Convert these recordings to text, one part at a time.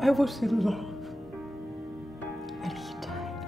I was in love. And he died.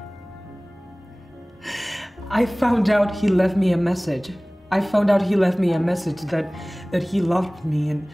I found out he left me a message. I found out he left me a message that that he loved me and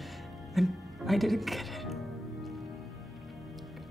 and I didn't get it.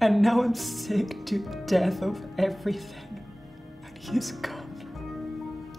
And now I'm sick to death of everything. And he's gone.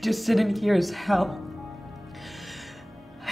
Just sitting here is hell.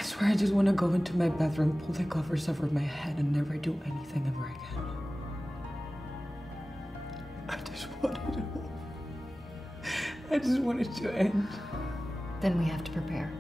I swear I just want to go into my bedroom, pull the covers over my head, and never do anything ever again. I just wanted it all. I just wanted to end. Then we have to prepare.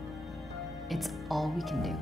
It's all we can do.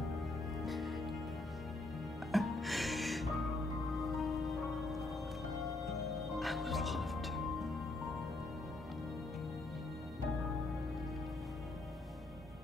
I was loved.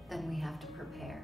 Then we have to prepare.